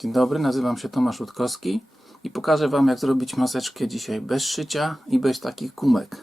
Dzień dobry, nazywam się Tomasz Utkowski i pokażę Wam jak zrobić maseczkę dzisiaj bez szycia i bez takich gumek.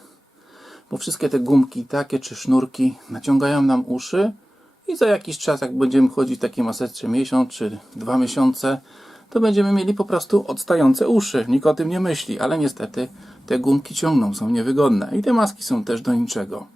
Bo wszystkie te gumki takie czy sznurki naciągają nam uszy i za jakiś czas jak będziemy chodzić w takiej maseczce miesiąc czy dwa miesiące to będziemy mieli po prostu odstające uszy. Nikt o tym nie myśli, ale niestety te gumki ciągną, są niewygodne i te maski są też do niczego.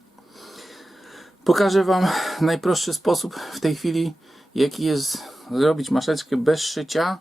Pokażę Wam najprostszy sposób w tej chwili, jaki jest zrobić maseczkę bez szycia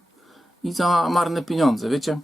i za marne pieniądze. Wiecie,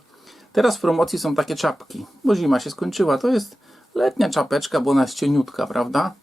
teraz w promocji są takie czapki, bo zima się skończyła. To jest letnia czapeczka, bo ona jest cieniutka, prawda?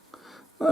No,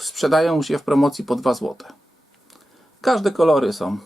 sprzedają się w promocji po 2 zł. Każde kolory są.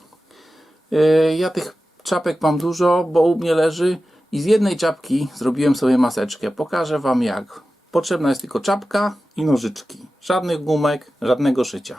Yy, Ja tych czapek mam dużo, bo u mnie leży i z jednej czapki zrobiłem sobie maseczkę. Pokażę Wam jak. Potrzebna jest tylko czapka i nożyczki. Żadnych gumek, żadnego szycia.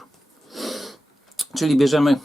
Czyli bierzemy,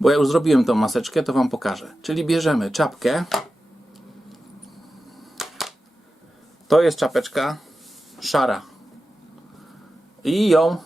bo ja już zrobiłem tą maseczkę, to Wam pokażę. Czyli bierzemy czapkę. To jest czapeczka szara. I ją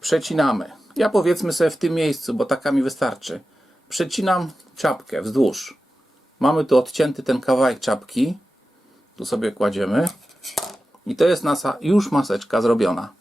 przecinamy. Ja powiedzmy sobie w tym miejscu, bo taka mi wystarczy. Przecinam czapkę wzdłuż. Mamy tu odcięty ten kawałek czapki. Tu sobie kładziemy. I to jest nasza już maseczka zrobiona.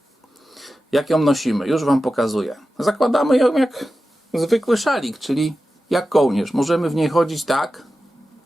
Jak ją nosimy? Już Wam pokazuję. Zakładamy ją jak zwykły szalik, czyli jak kołnierz. Możemy w niej chodzić tak,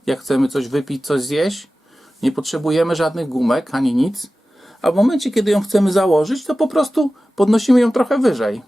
jak chcemy coś wypić, coś zjeść. Nie potrzebujemy żadnych gumek ani nic. A w momencie, kiedy ją chcemy założyć, to po prostu podnosimy ją trochę wyżej.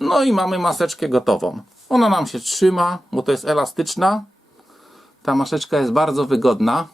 No i mamy maseczkę gotową. Ona nam się trzyma, bo to jest elastyczna. Ta maseczka jest bardzo wygodna.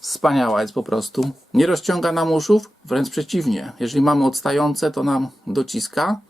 Wspaniała jest po prostu. Nie rozciąga nam uszów, wręcz przeciwnie. Jeżeli mamy odstające, to nam dociska.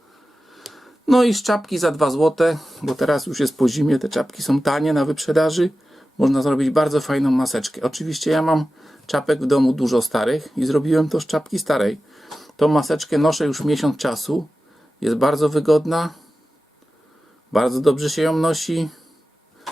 No i z czapki za 2 zł, bo teraz już jest po zimie, te czapki są tanie na wyprzedaży. Można zrobić bardzo fajną maseczkę. Oczywiście ja mam czapek w domu dużo starych i zrobiłem to z czapki starej. Tą maseczkę noszę już miesiąc czasu. Jest bardzo wygodna. Bardzo dobrze się ją nosi.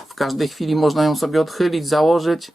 W każdej chwili można ją sobie odchylić, założyć.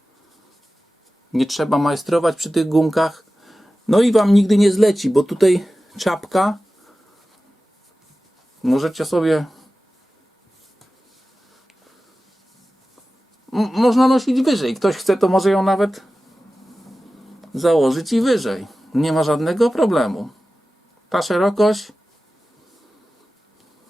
Nie trzeba majstrować przy tych gumkach. No i Wam nigdy nie zleci, bo tutaj czapka możecie sobie można nosić wyżej. Ktoś chce, to może ją nawet założyć i wyżej. Nie ma żadnego problemu. Ta szerokość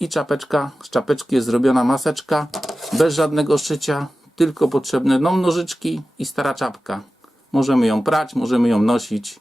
i czapeczka. Z czapeczki jest zrobiona maseczka bez żadnego szycia, tylko potrzebne no, nożyczki i stara czapka. Możemy ją prać, możemy ją nosić.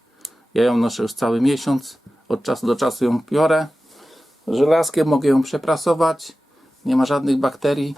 Ja ją noszę już cały miesiąc. Od czasu do czasu ją piorę. Żelazkiem mogę ją przeprasować. Nie ma żadnych bakterii.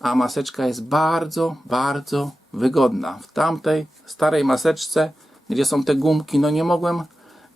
A maseczka jest bardzo, bardzo wygodna. W tamtej starej maseczce, gdzie są te gumki, no nie mogłem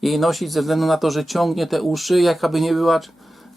jej nosić ze względu na to, że ciągnie te uszy. Jakaby nie była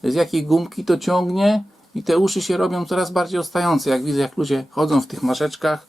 z jakiej gumki to ciągnie i te uszy się robią coraz bardziej odstające. Jak widzę, jak ludzie chodzą w tych maseczkach,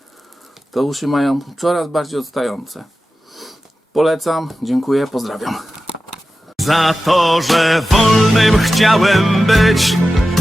to uszy mają coraz bardziej odstające. Polecam, dziękuję, pozdrawiam. Za to, że wolnym chciałem być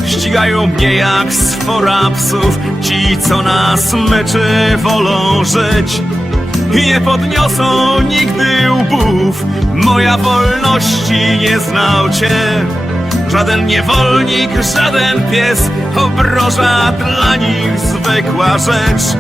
Ścigają mnie jak sfora psów Ci, co na smyczy wolą żyć Nie podniosą nigdy łbów Moja wolności nie znał cię Żaden niewolnik, żaden pies. Obroża dla nich zwykła rzecz.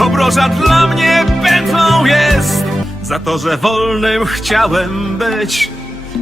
Obroża dla mnie pętlą jest. Za to, że wolnym chciałem być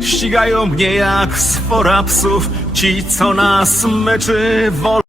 Ścigają mnie jak sfora psów Ci, co na smyczy wolą